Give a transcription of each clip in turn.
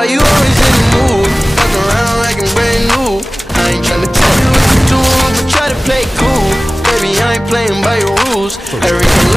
Why you always in the mood? Fuck around like I'm brand new. I ain't tryna tell you what to do, but try to play cool. Baby, I ain't playing by your rules. Everything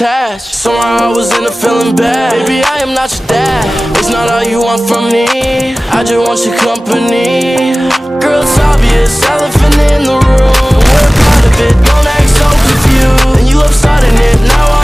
attached. Somehow I was in a feeling bad. Baby, I am not your dad. It's not all you want from me. I just want your company. Girl, it's obvious, elephant in the room. We're part of it, don't act so confused. And you love starting it, now I'm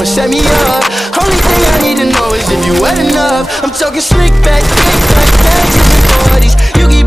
and set me up. Only thing I need to know is if you wet enough. I'm talking slick back, slick back, taxes and 40s. You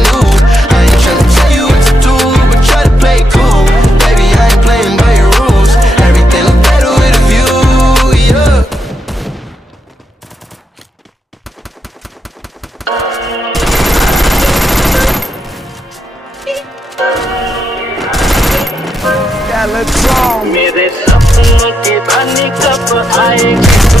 मेरे सपनों की रानी कब आएगी तू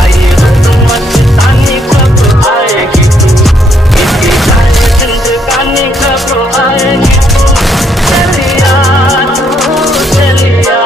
आए तू मस्तानी कब आएगी तू इतनी सारी जिंदगानी कब आएगी तू चलिया तू चलिया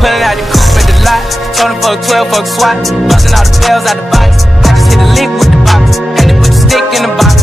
Pulling out the coupe at the lot. Told him fuck 12, fuck SWAT. Busting all the bells out the box. I just hit a lick with the box. Had to put the stick in the box.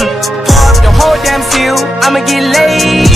Mm. Pour up the whole damn seal. I'ma get lazy.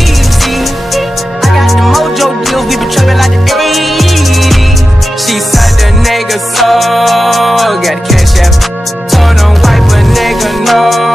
Nigga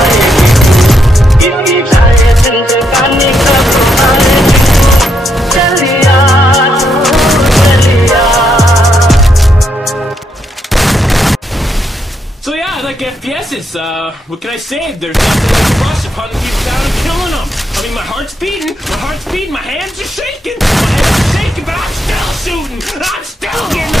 Uh, what can I say? There's nothing the rush hunting people down and killing them. I mean, my heart's beating, my heart's beating, my hands are shaking, my hands are shaking, but I'm still shooting. I'm still getting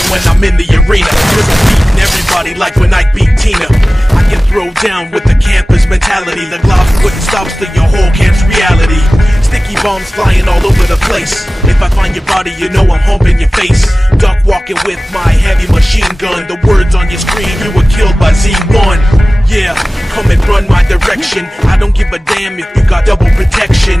I'm in the arena. Cause I'm beating everybody like when I beat Tina. I get thrown down with the campus mentality. The gloves wouldn't stop till your whole camp's reality. Sticky bombs flying all over the place. If I find your body, you know I'm humping your face. Duck walking with my heavy machine gun. The words on your screen, you were killed by Z1. Yeah, come and run my direction. I don't give a damn if you got double protection.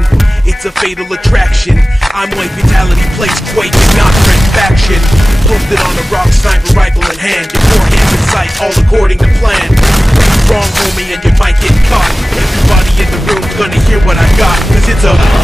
It's a fatal attraction. I'm when fatality plays quake not friend faction. Posted on a rock, sniper rifle in hand. Your four hands in sight, all according to plan. Wrong homie and you might get caught. Everybody in the room's gonna hear what I got. Cause it's a